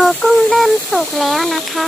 หัวกุ้งเริ่มสุกแล้วนะคะ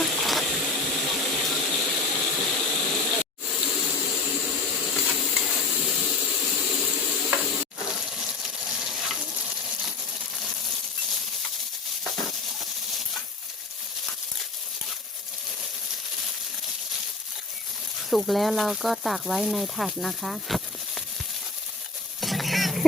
สุกแล้วเราก็ตักไว้ในถาดนะคะ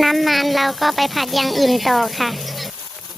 น้ำมันเราก็ไปผัดอย่างอื่นต่อค่ะ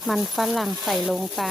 มันฝรั่งใส่ลงไป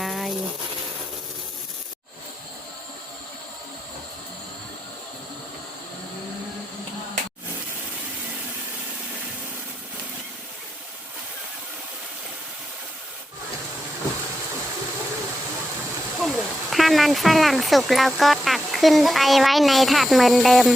ถ้ามันฝรั่งสุกเราก็ตักขึ้นไปไว้ในถาดเหมือนเดิม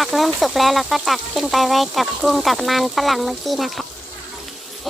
ผักเริ่มสุกแล้วเราก็ตักขึ้นไปไว้กับกุ้งกับมันฝรั่งเมื่อกี้นะคะ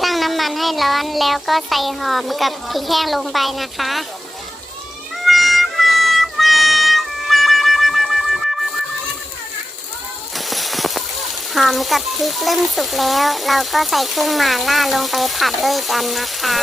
ตั้งน้ำมันให้ร้อนแล้วก็ใส่หอมกับพริกแห้งลงไปนะคะหอมกับพริกเริ่มสุกแล้ว เราก็ใส่เครื่องมาล่าลงไปผัดด้วยกันนะคะ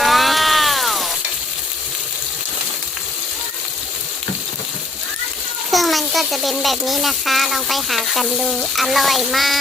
เครื่องมันก็ จะเป็นแบบนี้นะคะ ลองไปหากันดู อร่อยมา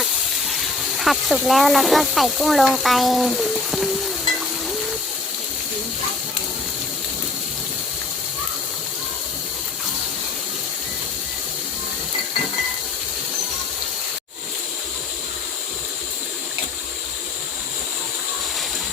ก ผัดสุกแล้วเราก็ใส่กุ้งลงไป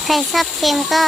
ใครชอบเค็มก็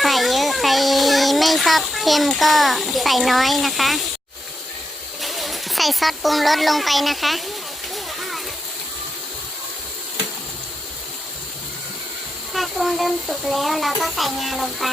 ใส่เยอะ ใครไม่ชอบเค็มก็ใส่น้อยนะคะ ส่ซอสปรุงรสลงไปนะคะ ถ้ากุ้งเริ่มสุกแล้วเราก็ใส่งาลงไป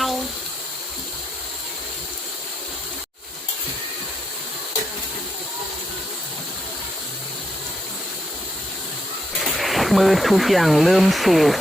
เมื่อทุกอย่างเริ่มสุก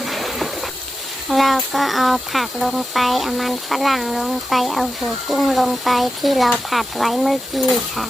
เราก็เอาผักลงไป เอามันฝรั่งลงไป เอาหัวกุ้งลงไปที่เราผัดไว้เมื่อกี้ค่ะ